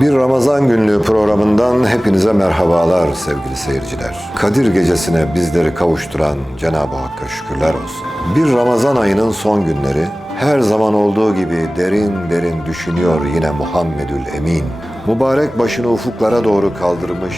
Bir Ramazan günlüğü programından hepinize merhabalar sevgili seyirciler. Kadir gecesine bizleri kavuşturan Cenab-ı Hakk'a şükürler olsun. Bir Ramazan ayının son günleri her zaman olduğu gibi derin derin düşünüyor yine Muhammedül Emin. Mübarek başını ufuklara doğru kaldırmış,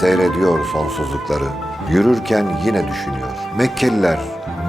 seyrediyor sonsuzlukları. Yürürken yine düşünüyor. Mekkeliler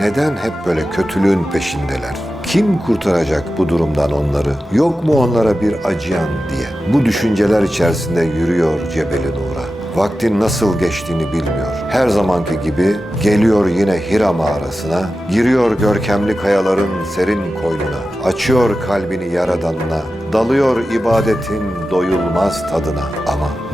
neden hep böyle kötülüğün peşindeler? Kim kurtaracak bu durumdan onları? Yok mu onlara bir acıyan diye. Bu düşünceler içerisinde yürüyor Cebeli Nur'a. Vaktin nasıl geçtiğini bilmiyor. Her zamanki gibi geliyor yine Hira mağarasına, giriyor görkemli kayaların serin koynuna, açıyor kalbini yaradanına, dalıyor ibadetin doyulmaz tadına. Ama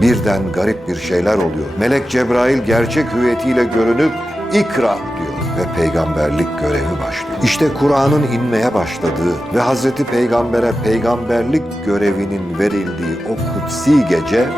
birden garip bir şeyler oluyor. Melek Cebrail gerçek hüviyetiyle görünüp ikra diyor ve peygamberlik görevi başlıyor. İşte Kur'an'ın inmeye başladığı ve Hazreti Peygamber'e peygamberlik görevinin verildiği o kutsi gece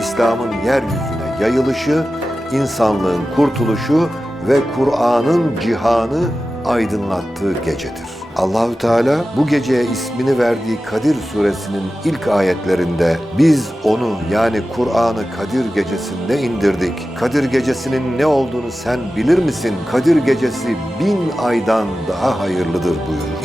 İslam'ın yeryüzüne yayılışı, insanlığın kurtuluşu ve Kur'an'ın cihanı aydınlattığı gecedir. Allahü Teala bu geceye ismini verdiği Kadir suresinin ilk ayetlerinde biz onu yani Kur'an'ı Kadir gecesinde indirdik. Kadir gecesinin ne olduğunu sen bilir misin? Kadir gecesi bin aydan daha hayırlıdır buyurur.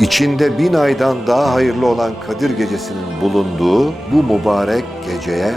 İçinde bin aydan daha hayırlı olan Kadir gecesinin bulunduğu bu mübarek geceye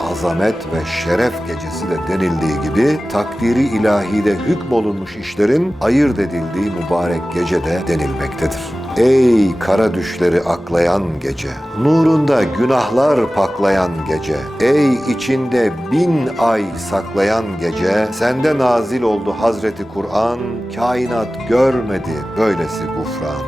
azamet ve şeref gecesi de denildiği gibi takdiri ilahide hükmolunmuş işlerin ayırt edildiği mübarek gecede denilmektedir. Ey kara düşleri aklayan gece, nurunda günahlar paklayan gece, ey içinde bin ay saklayan gece, sende nazil oldu Hazreti Kur'an, kainat görmedi böylesi gufran.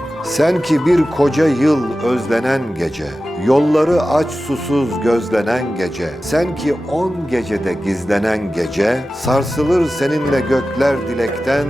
Sen ki bir koca yıl özlenen gece, yolları aç susuz gözlenen gece, sen ki on gecede gizlenen gece, sarsılır seninle gökler dilekten,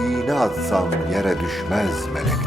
iğne atsam yere düşmez diyor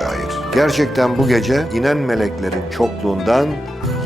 şair. Gerçekten bu gece inen meleklerin çokluğundan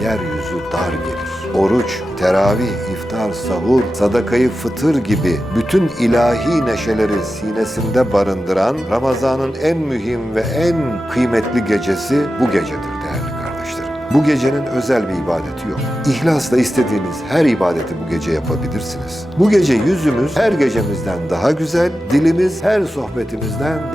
yeryüzü dar gelir. Oruç, teravih, iftar, sahur, sadakayı fıtır gibi bütün ilahi neşeleri sinesinde barındıran Ramazan'ın en mühim ve en kıymetli gecesi bu gecedir değerli kardeşlerim. Bu gecenin özel bir ibadeti yok. İhlasla istediğiniz her ibadeti bu gece yapabilirsiniz. Bu gece yüzümüz her gecemizden daha güzel, dilimiz her sohbetimizden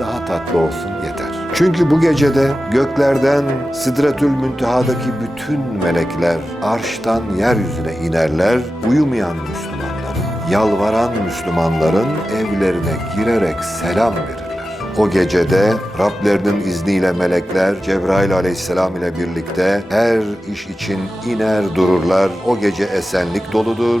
daha tatlı olsun yeter. Çünkü bu gecede göklerden Sidretül Münteha'daki bütün melekler arştan yeryüzüne inerler, uyumayan Müslümanların, yalvaran Müslümanların evlerine girerek selam verirler. O gecede Rablerinin izniyle melekler Cebrail aleyhisselam ile birlikte her iş için iner dururlar. O gece esenlik doludur.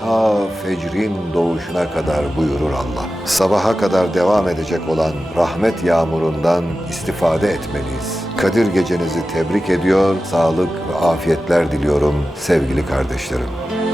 Ta fecrin doğuşuna kadar buyurur Allah. Sabaha kadar devam edecek olan rahmet yağmurundan istifade etmeliyiz. Kadir gecenizi tebrik ediyor, sağlık ve afiyetler diliyorum sevgili kardeşlerim.